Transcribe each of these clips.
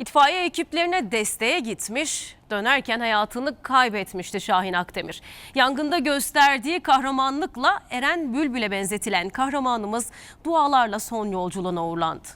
İtfaiye ekiplerine desteğe gitmiş, dönerken hayatını kaybetmişti Şahin Akdemir. Yangında gösterdiği kahramanlıkla Eren Bülbül'e benzetilen kahramanımız dualarla son yolculuğuna uğurlandı.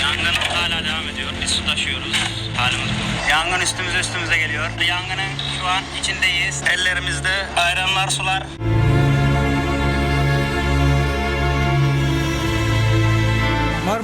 Yangın hala devam ediyor. Biz su taşıyoruz. Halimiz bu. Yangın üstümüze üstümüze geliyor. Yangının şu an içindeyiz. Ellerimizde ayranlar, sular.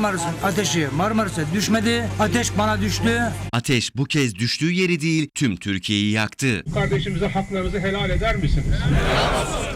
Marmaris'in ateşi Marmaris'e düşmedi. Ateş bana düştü. Ateş bu kez düştüğü yeri değil tüm Türkiye'yi yaktı. Kardeşimize haklarınızı helal eder misiniz?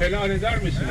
Helal eder misiniz?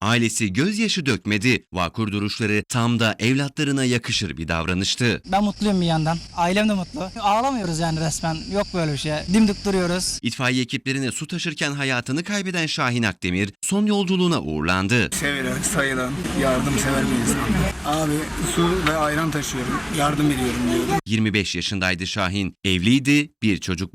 Ailesi gözyaşı dökmedi. Vakur duruşları tam da evlatlarına yakışır bir davranıştı. Ben mutluyum bir yandan. Ailem de mutlu. Ağlamıyoruz yani resmen. Yok böyle bir şey. Dimdik duruyoruz. İtfaiye ekiplerine su taşırken hayatını kaybeden Şahin Akdemir son yolculuğuna uğurlandı. Sevilen, sayılan, yardımsever bir insan. Abi su ve ayran taşıyorum, yardım ediyorum diyorum. 25 yaşındaydı Şahin. Evliydi, bir çocuk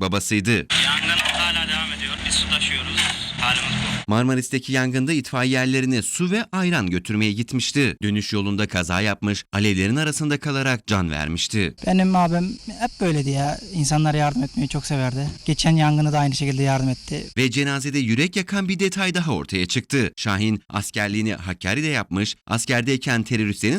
babasıydı. Yangın hala devam ediyor. Biz su taşıyoruz. Halimiz bu. Marmaris'teki yangında itfaiyecilerine su ve ayran götürmeye gitmişti. Dönüş yolunda kaza yapmış, alevlerin arasında kalarak can vermişti. Benim abim hep böyleydi ya. İnsanlara yardım etmeyi çok severdi. Geçen yangını da aynı şekilde yardım etti. Ve cenazede yürek yakan bir detay daha ortaya çıktı. Şahin askerliğini Hakkari'de yapmış, askerdeyken teröristlerin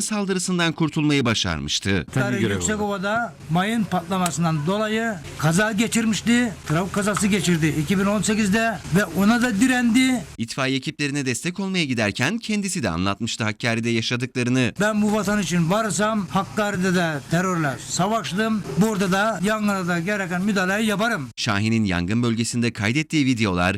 saldırısından kurtulmayı başarmıştı. Tabii Yüksekova'da mayın patlamasından dolayı kaza geçirmişti. Trafik kazası geçirdi 2018'de ve ona da direndi. İtfaiye ekiplerine destek olmaya giderken kendisi de anlatmıştı Hakkari'de yaşadıklarını. Ben bu vatan için varsam Hakkari'de de terörle savaştım. Burada da yangına da gereken müdahaleyi yaparım. Şahin'in yangın bölgesinde kaydettiği videolar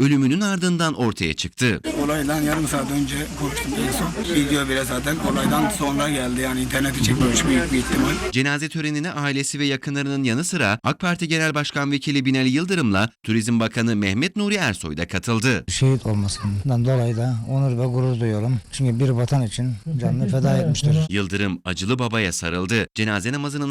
ölümünün ardından ortaya çıktı. Olaydan yarım saat önce konuştum en son. Video bile zaten olaydan sonra geldi yani interneti çekmemiş büyük bir ihtimal. Cenaze törenine ailesi ve yakınlarının yanı sıra AK Parti Genel Başkan Vekili Binali Yıldırım'la Turizm Bakanı Mehmet Nuri Ersoy da katıldı. Şehit olmasından dolayı da onur ve gurur duyuyorum. Çünkü bir vatan için canını feda etmiştir. Yıldırım acılı babaya sarıldı. Cenaze namazının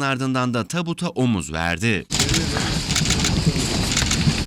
ardından da tabuta omuz verdi.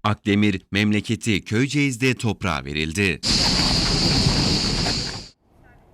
Akdemir memleketi Köyceğiz'de toprağa verildi.